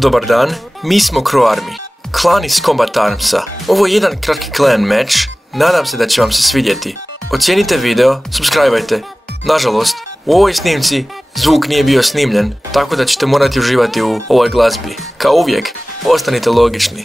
Dobar dan, mi smo Crow Army, klan iz Combat Armsa. Ovo je jedan kratki clan match, nadam se da će vam se svidjeti. Ocijenite video, subscribeajte. Nažalost, u ovoj snimci zvuk nije bio snimljen, tako da ćete morati uživati u ovoj glazbi. Kao uvijek, ostanite logični.